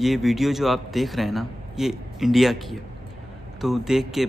ये वीडियो जो आप देख रहे हैं ना, ये इंडिया की है। तो देख के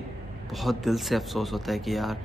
बहुत दिल से अफसोस होता है कि यार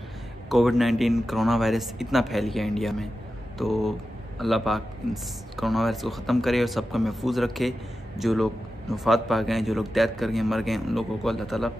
कोविड नाइन्टीन कोरोना वायरस इतना फैल गया इंडिया में। तो अल्लाह पाक कोरोना वायरस को ख़त्म करे और सबको महफूज रखे। जो लोग वफात पा गए जो लोग दैत कर गए, मर गए उन लोगों को अल्लाह ताला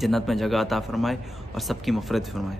जन्नत में जगह अता फरमाए और सबकी मफरत फरमाए।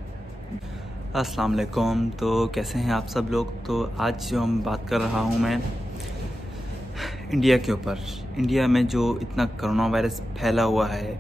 अस्सलाम वालेकुम। तो कैसे हैं आप सब लोग? तो आज जो हम बात कर रहा हूँ मैं इंडिया के ऊपर। इंडिया में जो इतना करोना वायरस फैला हुआ है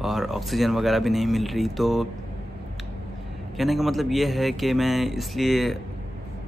और ऑक्सीजन वगैरह भी नहीं मिल रही तो कहने का मतलब ये है कि मैं इसलिए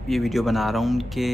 ये वीडियो बना रहा हूँ कि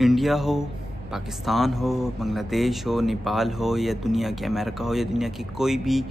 इंडिया हो, पाकिस्तान हो, बांग्लादेश हो, नेपाल हो, या दुनिया के अमेरिका हो, या दुनिया की कोई भी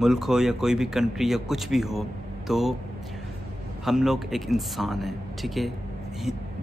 मुल्क हो, या कोई भी कंट्री या कुछ भी हो तो हम लोग एक इंसान हैं, ठीक है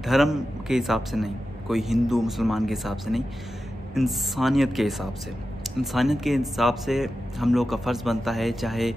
धर्म के हिसाब से नहीं। कोई हिंदू मुसलमान के हिसाब से नहीं, इंसानियत के हिसाब से। इंसानियत के हिसाब से हम लोग का फ़र्ज़ बनता है, चाहे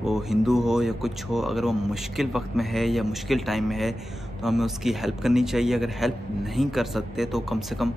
वो हिंदू हो या कुछ हो, अगर वो मुश्किल वक्त में है या मुश्किल टाइम में है तो हमें उसकी हेल्प करनी चाहिए। अगर हेल्प नहीं कर सकते तो कम से कम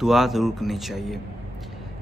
दुआ ज़रूर करनी चाहिए।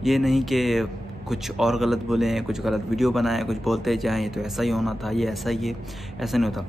ये नहीं कि कुछ और गलत बोलें कुछ गलत वीडियो बनाएँ कुछ बोलते जाएँ तो ऐसा ही होना था, ये ऐसा ही है, ऐसा नहीं होता।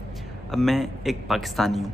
अब मैं एक पाकिस्तानी हूँ,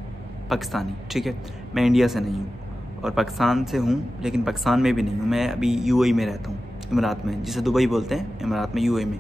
पाकिस्तानी, ठीक है? मैं इंडिया से नहीं हूँ। और पाकिस्तान से हूँ, लेकिन पाकिस्तान में भी नहीं हूँ। मैं अभी यूएई में रहता हूँ, इमरात में, जिसे दुबई बोलते हैं, इमरात में यूएई में।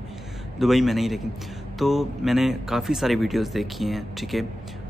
दुबई में नहीं, लेकिन तो मैंने काफ़ी सारी वीडियोस देखी हैं, ठीक है?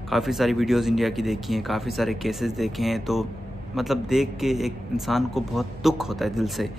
काफ़ी सारी वीडियोस इंडिया की देखी हैं, काफ़ी सारे केसेस देखे हैं तो मतलब देख के एक इंसान को बहुत दुख होता है दिल से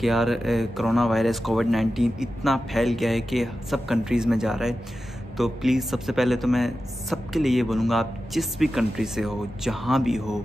कि यार कोरोना वायरस कोविड नाइन्टीन इतना फैल गया है कि सब कंट्रीज़ में जा रहा है। तो प्लीज़ सबसे पहले तो मैं सबके लिए ये बोलूँगा, आप जिस भी कंट्री से हो, जहाँ भी हो,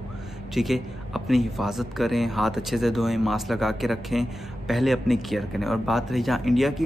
ठीक है, अपनी हिफाजत करें, हाथ अच्छे से धोएँ मास्क लगा के रखें, पहले अपनी केयर करें। और बात रही जहाँ इंडिया की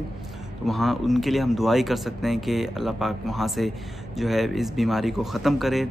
तो वहाँ उनके लिए हम दुआ ही कर सकते हैं कि अल्लाह पाक वहाँ से जो है इस बीमारी को ख़त्म करे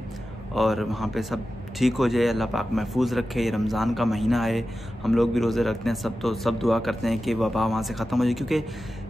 और वहाँ पे सब ठीक हो जाए, अल्लाह पाक महफूज रखे, ये रमज़ान का महीना है हम लोग भी रोज़े रखते हैं, सब तो सब दुआ करते हैं कि वबा वहाँ से ख़त्म हो जाए, क्योंकि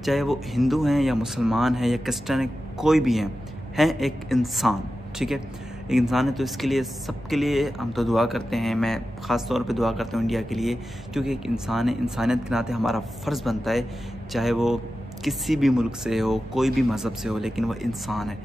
चाहे वो हिंदू हैं या मुसलमान हैं या क्रिस्टन कोई भी हैं हैं एक इंसान, ठीक है? एक इंसान है तो इसके लिए, सबके लिए हम तो दुआ करते हैं। मैं ख़ास तौर पे दुआ करता हूँ इंडिया के लिए, क्योंकि एक इंसान है, इंसानियत के नाते हमारा फ़र्ज़ बनता है, चाहे वो किसी भी मुल्क से हो, कोई भी मज़हब से हो, लेकिन वह इंसान है।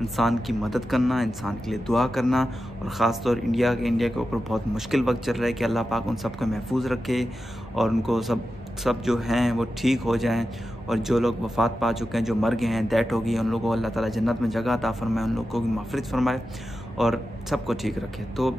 इंसान की मदद करना, इंसान के लिए दुआ करना, और ख़ास तौर इंडिया के इंडिया के ऊपर बहुत मुश्किल वक्त चल रहा है कि अल्लाह पाक उन सबको महफूज रखे, और उनको सब सब जो हैं वो ठीक हो जाएँ और जो लोग वफ़ात पा चुके हैं, जो मर गए हैं दैट होगी उन लोगों को अल्लाह ताला जन्नत में जगह अता फरमाए, उन लोगों को भी मफरत फरमाए और सबको ठीक रखे। तो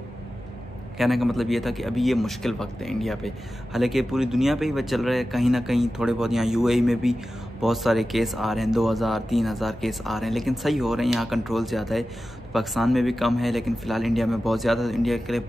कहने का मतलब ये था कि अभी ये मुश्किल वक्त है इंडिया पे। हालाँकि पूरी दुनिया पे ही वह चल रहा है, कहीं ना कहीं थोड़े बहुत यहाँ यूएई में भी बहुत सारे केस आ रहे हैं, दो हज़ार, तीन हज़ार केस आ रहे हैं, लेकिन सही हो रहे हैं, यहाँ कंट्रोल ज़्यादा है। पाकिस्तान में भी कम है, लेकिन फ़िलहाल इंडिया में बहुत ज़्यादा, इंडिया के लिए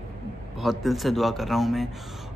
बहुत दिल से दुआ कर रहा हूँ मैं।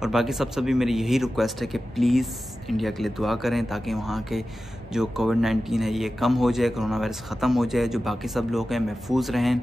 और बाकी सब सभी, मेरी यही रिक्वेस्ट है कि प्लीज़ इंडिया के लिए दुआ करें ताकि वहाँ के जो कोविड नाइन्टीन है, ये कम हो जाए कोरोना वायरस ख़त्म हो जाए, जो बाकी सब लोग हैं, महफूज रहें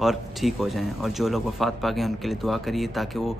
और ठीक हो जाएँ। और जो लोग वफात पा गए उनके लिए दुआ करिए ताकि वो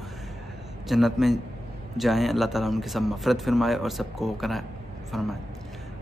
जन्नत में जाएँ। अल्लाह ताला उनकी सब मफ़रत फरमाए और सबको करा फरमाए।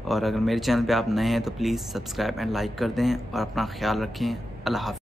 और अगर मेरे चैनल पे आप नए हैं तो प्लीज़ सब्सक्राइब एंड लाइक कर दें और अपना ख्याल रखें। अल्लाह